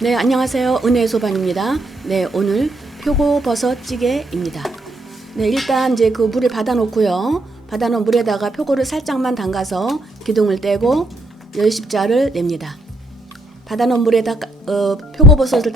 네, 안녕하세요. 은혜 소반입니다. 네, 오늘 표고 버섯 찌개입니다. 네, 일단 이제 그 물에 받아 놓고요. 받아 놓은 물에다가 표고를 살짝만 담가서 기둥을 떼고 열십자를 냅니다. 받아 놓은 물에다 어, 표고 버섯을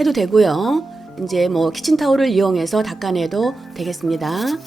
해도 되고요. 이제 뭐 키친타올을 이용해서 닦아내도 되겠습니다.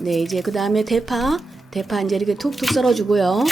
네, 이제 그 다음에 대파, 대파 이제 이렇게 툭툭 썰어 주고요.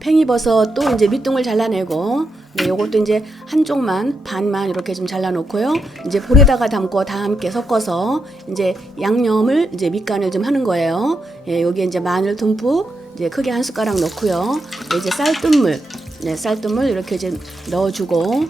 팽이버섯도 이제 밑둥을 잘라내고 네, 요것도 이제 한쪽만 반만 이렇게 좀 잘라놓고요. 이제 볼에다가 담고 다 함께 섞어서 이제 양념을 이제 밑간을 좀 하는 거예요. 예, 여기에 이제 마늘 듬뿍 이제 크게 한 숟가락 넣고요. 네, 이제 쌀뜨물, 네, 쌀뜨물 이렇게 이제 넣어주고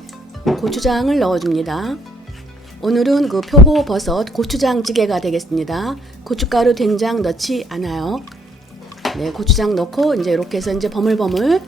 고추장을 넣어줍니다. 오늘은 그 표고버섯 고추장찌개가 되겠습니다. 고춧가루, 된장 넣지 않아요. 네, 고추장 넣고 이제 이렇게 해서 이제 버물버물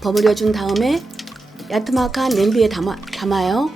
버무려 준 다음에 야트막한 냄비에 담아, 담아요.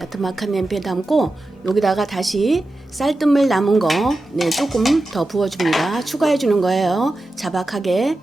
야트막한 냄비에 담고 여기다가 다시 쌀뜨물 남은 거 네, 조금 더 부어 줍니다. 추가해 주는 거예요. 자박하게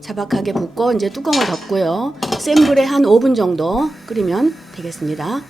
자박하게 붓고 이제 뚜껑을 덮고요. 센 불에 한 5분 정도 끓이면 되겠습니다.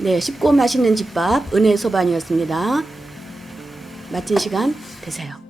네, 쉽고 맛있는 집밥 은혜 소반이었습니다. 맛진 시간 되세요.